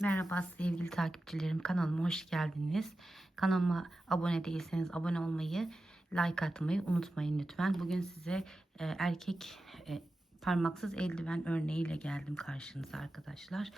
Merhaba sevgili takipçilerim kanalıma hoş geldiniz. Kanalıma abone değilseniz abone olmayı, like atmayı unutmayın lütfen. Bugün size e, erkek e, parmaksız eldiven örneğiyle geldim karşınıza arkadaşlar.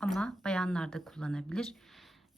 Ama bayanlar da kullanabilir.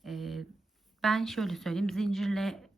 E, ben şöyle söyleyeyim zincirle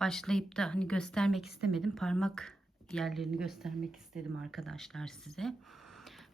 başlayıp da hani göstermek istemedim. Parmak yerlerini göstermek istedim arkadaşlar size.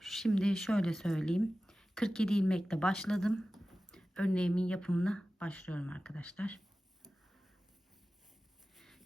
Şimdi şöyle söyleyeyim. 47 ilmekle başladım. Örneğimin yapımına başlıyorum arkadaşlar.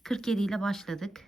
47 ile başladık.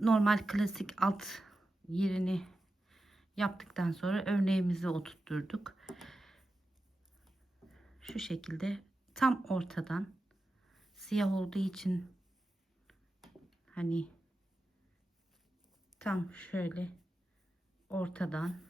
Normal klasik alt yerini yaptıktan sonra örneğimizi oturtturduk. Şu şekilde tam ortadan siyah olduğu için hani tam şöyle ortadan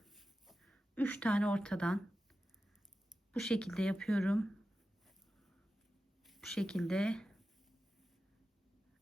3 tane ortadan bu şekilde yapıyorum. Bu şekilde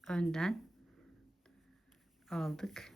önden aldık.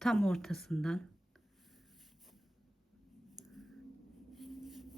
Tam ortasından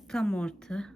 tam ortadan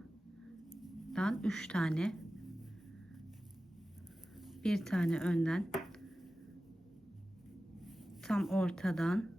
3 tane bir tane önden tam ortadan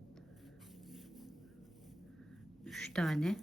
3 tane.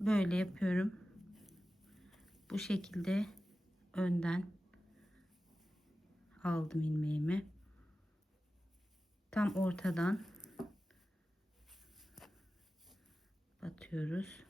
Böyle yapıyorum. Bu şekilde önden aldım ilmeğimi. Tam ortadan batıyoruz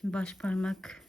Şimdi baş parmak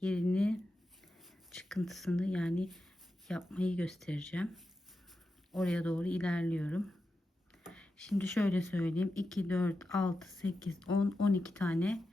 yerini çıkıntısını yani yapmayı göstereceğim. Oraya doğru ilerliyorum. Şimdi şöyle söyleyeyim. 2, 4, 6, 8, 10, 12 tane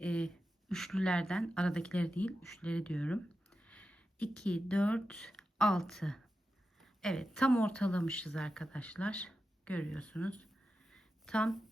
e, üçlülerden aradakileri değil üçlüleri diyorum. 2, 4, 6. Evet tam ortalamışız arkadaşlar. Görüyorsunuz. Tam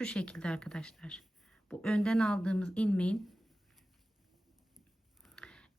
şu şekilde arkadaşlar. Bu önden aldığımız ilmeğin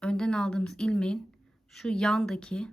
önden aldığımız ilmeğin şu yandaki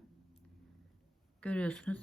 görüyorsunuz.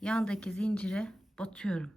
Yandaki zincire batıyorum.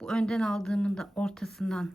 Bu önden aldığımın da ortasından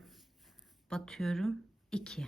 batıyorum. 2.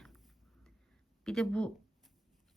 Bir de bu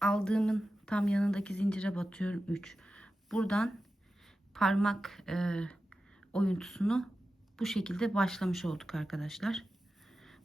aldığımın tam yanındaki zincire batıyorum. 3. Buradan parmak e, oyuntusunu bu şekilde başlamış olduk arkadaşlar.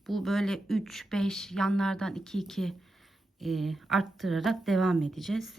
Bu böyle 3 5 yanlardan 2 2 e, arttırarak devam edeceğiz.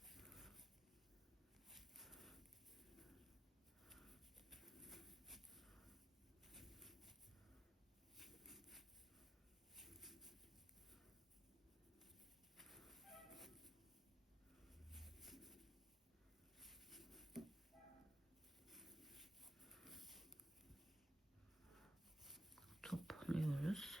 Topluyoruz.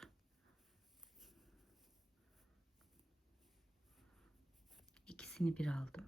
İkisini bir aldım.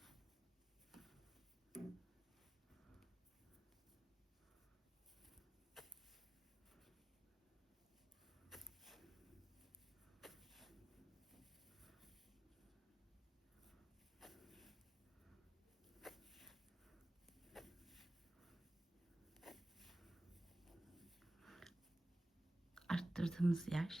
başladığımız yer.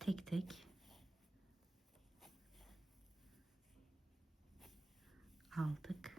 Tek tek aldık.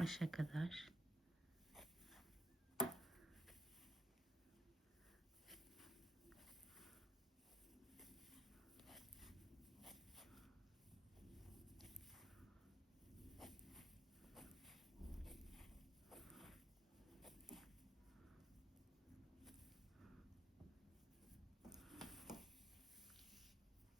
Başa kadar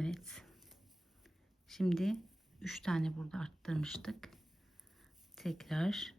Evet. Şimdi 3 tane burada arttırmıştık. Tekrar.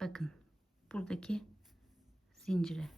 Bakın buradaki zincire.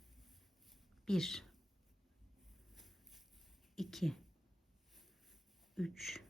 1 2 3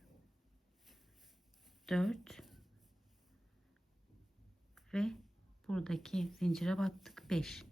4 ve buradaki zincire battık 5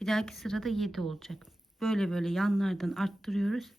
bir dahaki sırada 7 olacak. Böyle böyle yanlardan arttırıyoruz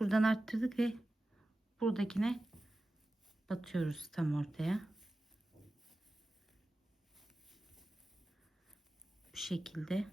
buradan arttırdık ve buradakine batıyoruz tam ortaya. Bu şekilde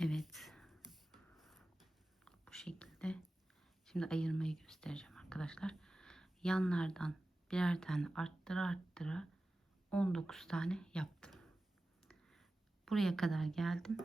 Evet. Bu şekilde. Şimdi ayırmayı göstereceğim arkadaşlar. Yanlardan birer tane arttıra arttıra 19 tane yaptım. Buraya kadar geldim.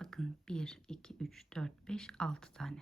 Bakın 1, 2, 3, 4, 5, 6 tane.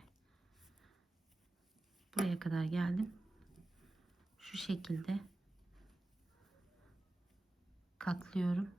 Buraya kadar geldim. Şu şekilde katlıyorum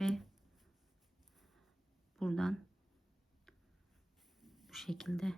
ve buradan. Bu şekilde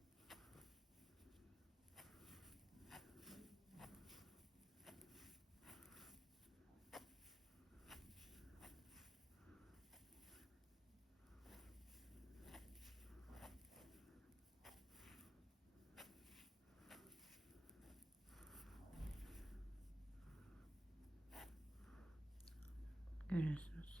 Görüyorsunuz.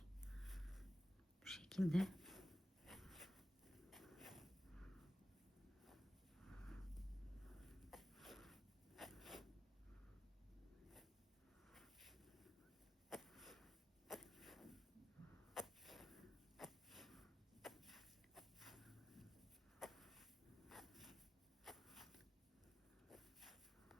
Bu şekilde.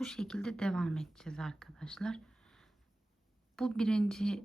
Bu şekilde devam edeceğiz arkadaşlar. Bu birinci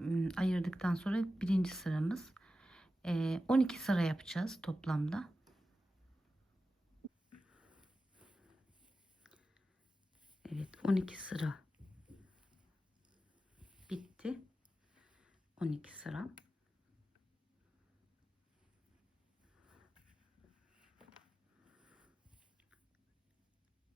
ım, ayırdıktan sonra birinci sıramız. Ee, 12 sıra yapacağız toplamda. Evet 12 sıra bitti. 12 sıra.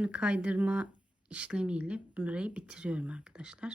Şimdi kaydırma işlemiyle burayı bitiriyorum arkadaşlar.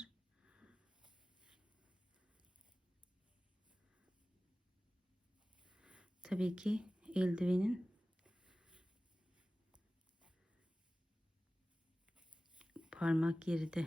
Tabii ki eldivenin parmak yeri de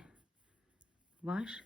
var.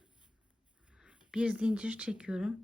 Bir zincir çekiyorum.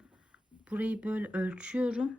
Burayı böyle ölçüyorum.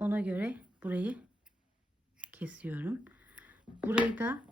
Ona göre burayı kesiyorum. Burayı da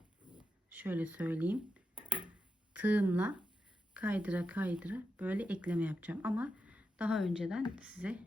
şöyle söyleyeyim. Tığımla kaydıra kaydıra böyle ekleme yapacağım. Ama daha önceden size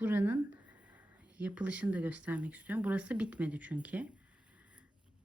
buranın yapılışını da göstermek istiyorum. Burası bitmedi çünkü.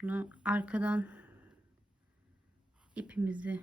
Bunu arkadan ipimizi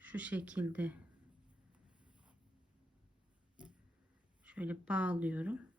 şu şekilde şöyle bağlıyorum.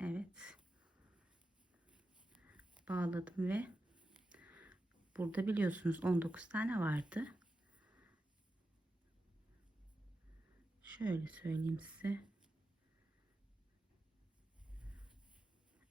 Evet. Bağladım ve burada biliyorsunuz 19 tane vardı. Şöyle söyleyeyim size.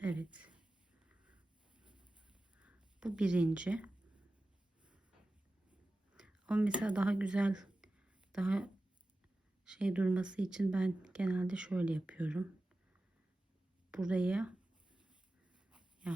Evet. Bu birinci. Ama mesela daha güzel, daha şey durması için ben genelde şöyle yapıyorum. Buraya ya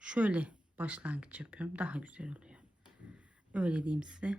şöyle başlangıç yapıyorum. Daha güzel oluyor. Öyle diyeyim size.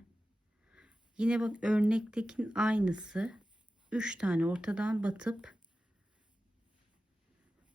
Yine bak örnektekin aynısı. 3 tane ortadan batıp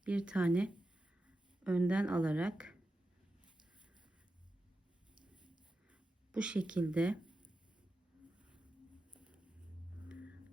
bir tane önden alarak bu şekilde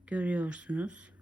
görüyorsunuz.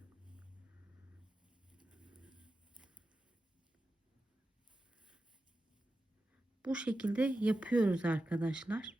Bu şekilde yapıyoruz arkadaşlar.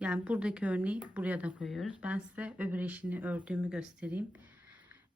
Yani buradaki örneği buraya da koyuyoruz. Ben size öbür eşini ördüğümü göstereyim.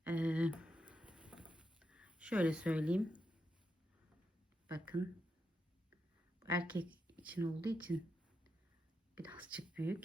Ee, şöyle söyleyeyim. Bakın. Erkek için olduğu için birazcık büyük.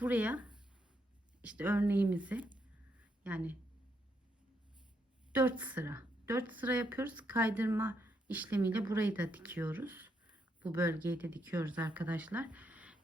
Buraya işte örneğimizi yani 4 sıra 4 sıra yapıyoruz. Kaydırma işlemiyle burayı da dikiyoruz. Bu bölgeyi de dikiyoruz arkadaşlar.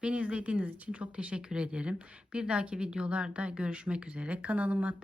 Beni izlediğiniz için çok teşekkür ederim. Bir dahaki videolarda görüşmek üzere. Kanalıma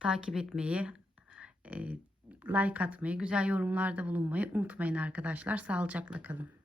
takip etmeyi, e, like atmayı, güzel yorumlarda bulunmayı unutmayın arkadaşlar. Sağlıcakla kalın.